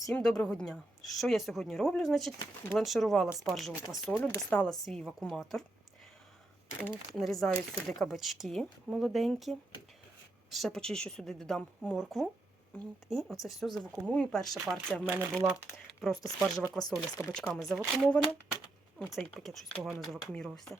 Усім доброго дня! Що я сьогодні роблю? Значить, бланширувала спаржеву квасолю, достала свій вакууматор. От, нарізаю сюди кабачки молоденькі. Ще почищу сюди, додам моркву. І оце все завакумую. Перша партія в мене була просто спаржева квасоля з кабачками завакумована. Оцей пакет щось погано завакумірувався.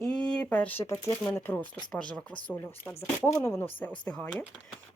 І перший пакет в мене просто спаржева квасоля. Ось так запаковано, воно все остигає.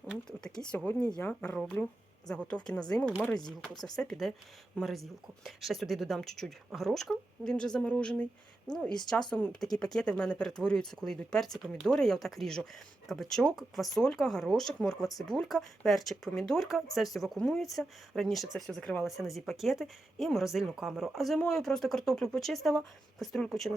От, отакі сьогодні я роблю заготовки на зиму в морозилку. Це все піде в морозилку. Ще сюди додам чуть-чуть горошка, він вже заморожений. Ну і з часом такі пакети в мене перетворюються, коли йдуть перці, помідори. Я отак ріжу кабачок, квасолька, горошок, морква, цибулька, перчик, помідорка. Це все вакуумується. Раніше це все закривалося на зі-пакети і морозильну камеру. А зимою просто картоплю почистила, кастрюльку чи на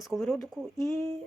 сковородку і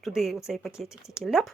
туди оцей пакетик тільки ляп.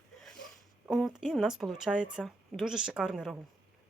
От, і в нас виходить дуже шикарне рагу.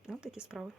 Ось такі справи.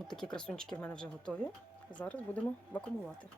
Ось такі красунчики в мене вже готові. Зараз будемо вакуумувати.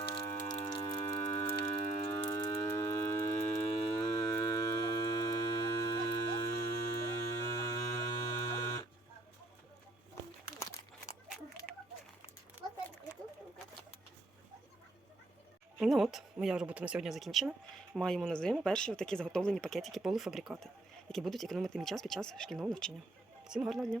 Ну от, моя робота на сьогодні закінчена. Маємо на зиму перші такі заготовлені пакетики полуфабрикати, які будуть економити мій час під час шкільного навчання. Всім гарного дня!